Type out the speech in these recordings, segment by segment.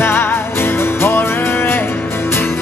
outside in the pouring rain,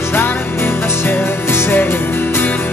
trying to get myself to say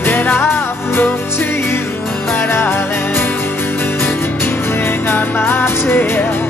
that I've looked to you, my darling. Hang on my tail.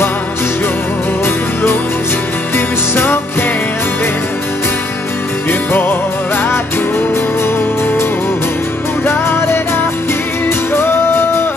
Wash your clothes. Give me some candy before I go. Oh, darling, I your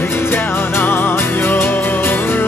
lay down on your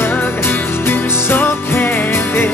rug. Just give me some candy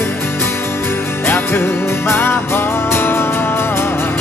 after my heart.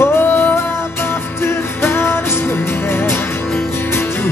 Oh,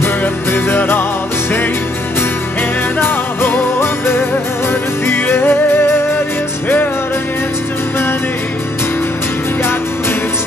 her pleasant all the same.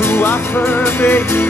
To offer, baby.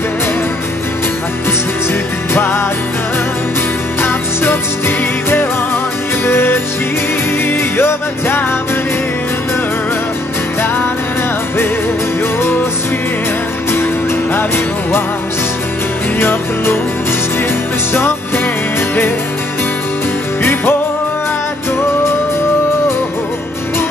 I it's taking quite enough. I'm so stay there on your sheet. You're my diamond in the rough, darling. I feel your skin. I'd even wash your clothes. Give me some candy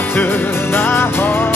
after my heart.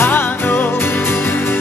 I know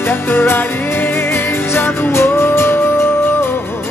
that the writings on the wall,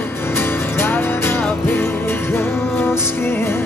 your skin.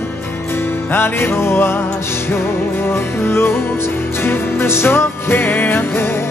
I'll even wash your clothes. Give me some candy